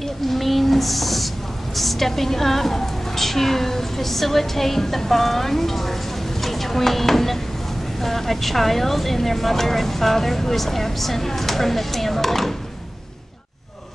It means stepping up to facilitate the bond between uh, a child and their mother and father who is absent from the family.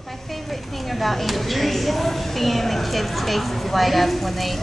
My favorite thing about Angel Tree is seeing the kids' faces light up when they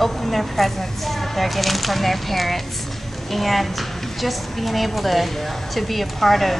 open their presents that they're getting from their parents, and just being able to to be a part of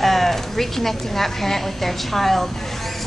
uh, reconnecting that parent with their child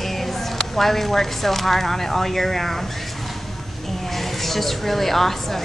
is why we work so hard on it all year round. And it's just really awesome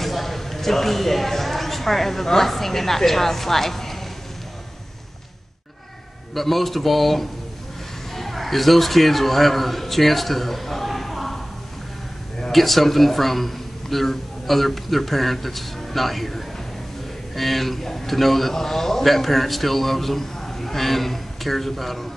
to be part of a blessing in that child's life. But most of all, is those kids will have a chance to get something from their other their parent that's not here, and to know that that parent still loves them and cares about them.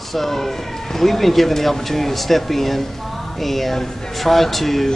So we've been given the opportunity to step in and try to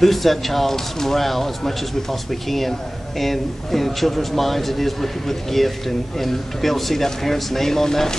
boost that child's morale as much as we possibly can. And in children's minds, it is with, with the gift, and, and to be able to see that parent's name on that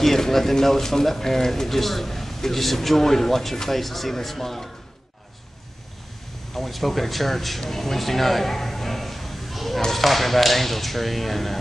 gift and let them know it's from that parent, it just it's just a joy to watch their face and see them smile. I went and spoke at a church Wednesday night. And I was talking about Angel Tree and uh,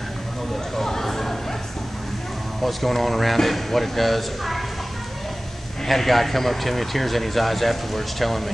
what's going on around it, what it does. I had a guy come up to me with tears in his eyes afterwards telling me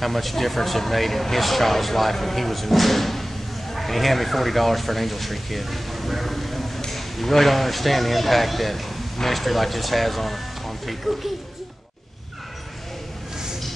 how much difference it made in his child's life when he was in prison. And he handed me $40 for an Angel Tree kid. You really don't understand the impact that ministry like this has on, on people.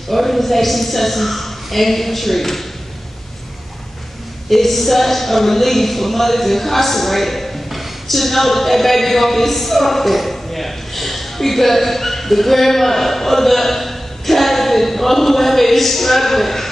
organization such Angel Tree. It's such a relief for mothers incarcerated to know that their baby gonna be something. Yeah. Because the grandma or the cousin or whoever is struggling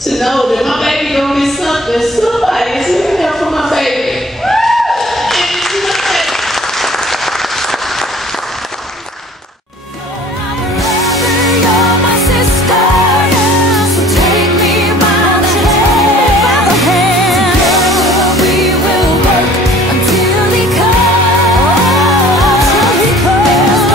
to know that my baby gonna be something. Somebody